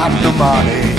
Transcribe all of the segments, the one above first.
got no money.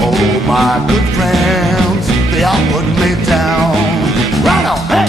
Oh, my good friends, they all put me down. Right on, hey!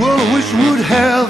Well, I wish would have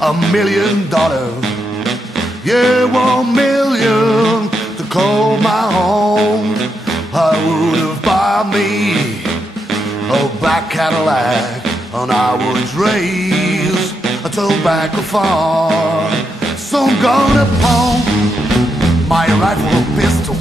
a million dollars. Yeah, one million to call my home. I would have bought me a black Cadillac, and I was raised a tobacco farm. So I'm gonna pawn my rifle and pistol.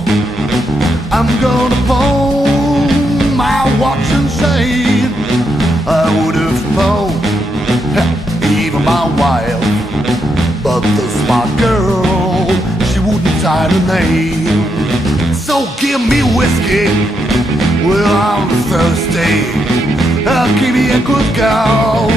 I'm gonna pawn my watch and chain. I would have pawned even my wife. But the smart girl, she wouldn't sign her name. So give me whiskey, well I'm thirsty. I'll give me a good girl,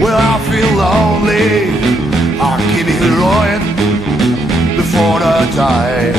well I feel lonely. I'll give me heroin before I die.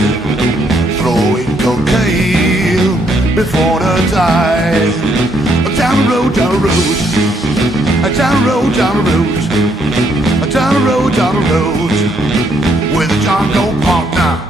Throwing cocaine before I die. Down the road, down the road. Down the road, down the road. Down the road, down the road. With a John Doe partner.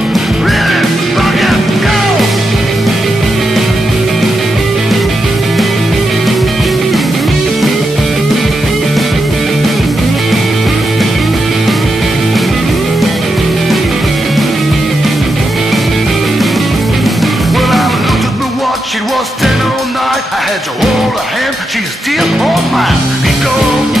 was ten all night. I had to hold her hand, she's still or mine. Because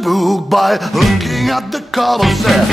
book by looking at the cover. Said,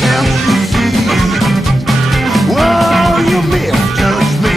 can't you see? Well, you misjudge me.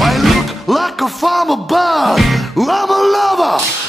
I look like a farmer, but I'm a lover.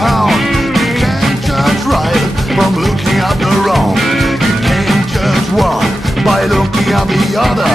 Looking pound. You can't judge right from looking at the wrong. You can't judge one by looking at the other.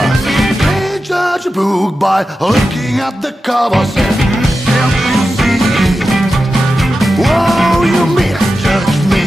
You can't judge a book by looking at the cover. Can't you see? Whoa, you misjudge me.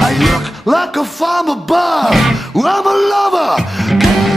I look like a farmer, but I'm a lover. Can't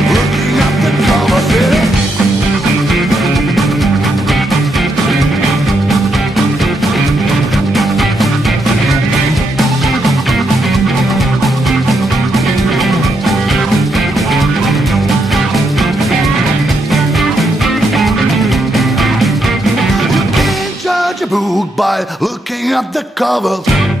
by looking at the cover.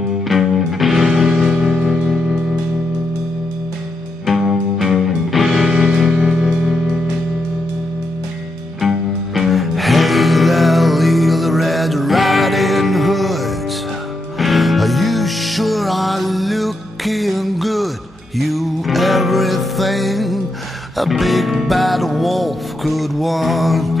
Want.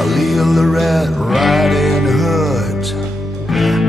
A little red riding hood.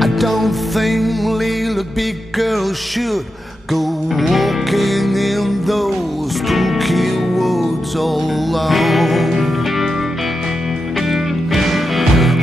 I don't think little big girls should go walking in those spooky woods all alone.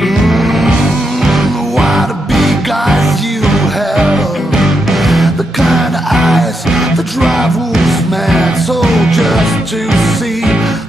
Mm, what big eyes you have. The kind of eyes that drive wolves mad. So just to see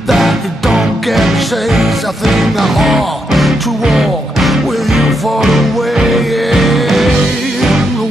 that you don't get chased, I think I ought to walk with you for the way.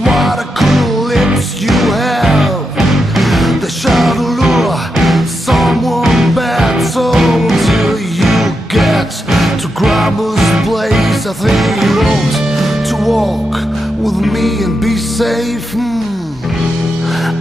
What a cool lips you have. They shout allure someone bad. So till you get to grandma's place, I think you ought to walk with me and be safe. Hmm.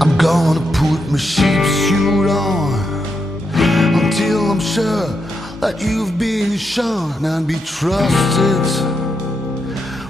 I'm gonna put my sheep that you've been shown and be trusted.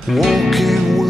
Walking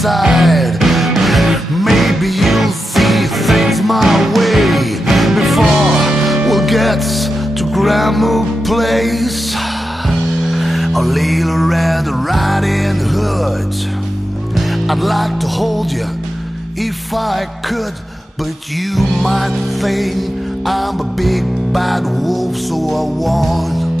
but you might think I'm a big bad wolf, so I won't.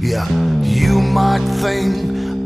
Yeah, you might think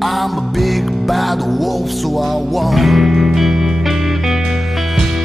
I'm a big bad wolf, so I won't.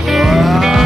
You ah.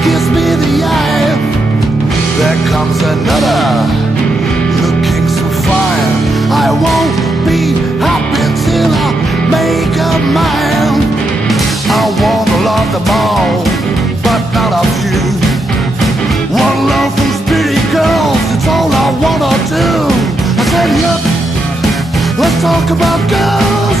Let's talk about girls.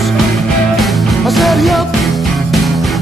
I said, yep,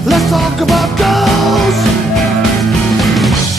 let's talk about girls.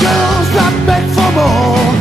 Girls that beg for more.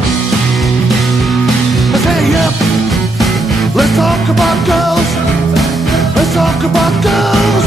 I said, yep, let's talk about girls. Let's talk about girls.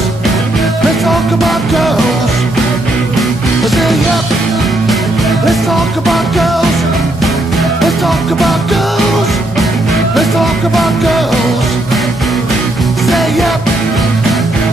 Let's talk about girls. I said, yep, let's talk about girls. Let's talk about girls. Let's talk about girls.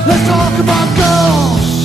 Let's talk about girls.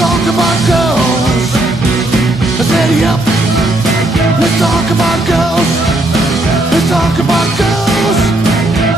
Talk about girls. I said yep. Let's talk about girls. Let's talk about girls.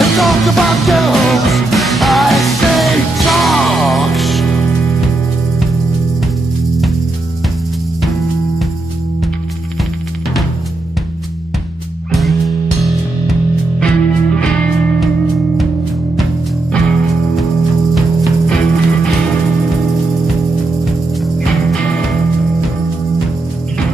Let's talk about girls.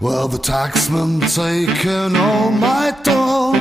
Well, the taxman taken all my dough,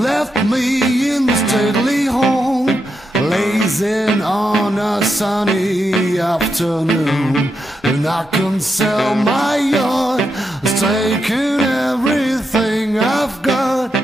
Left me in the stately home Lazing on a sunny afternoon. And I can sell my yard It's taken everything I've got.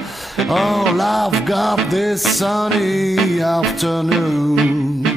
All I've got this sunny afternoon.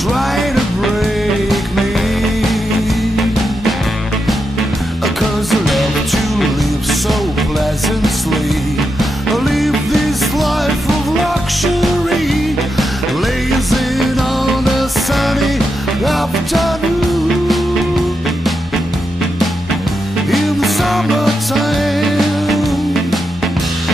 try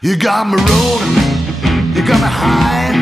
You got me rolling, you got me high,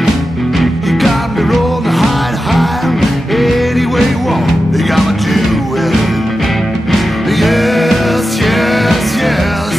you got me rolling high, high. Any way you want, you got me doing. Yes, yes, yes.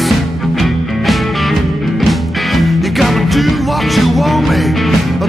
You got me do what you want me,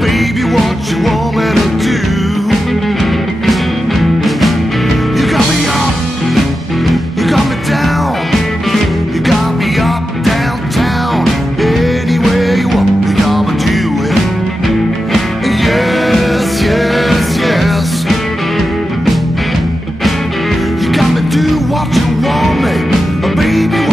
baby, what you want me to do.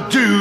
Do?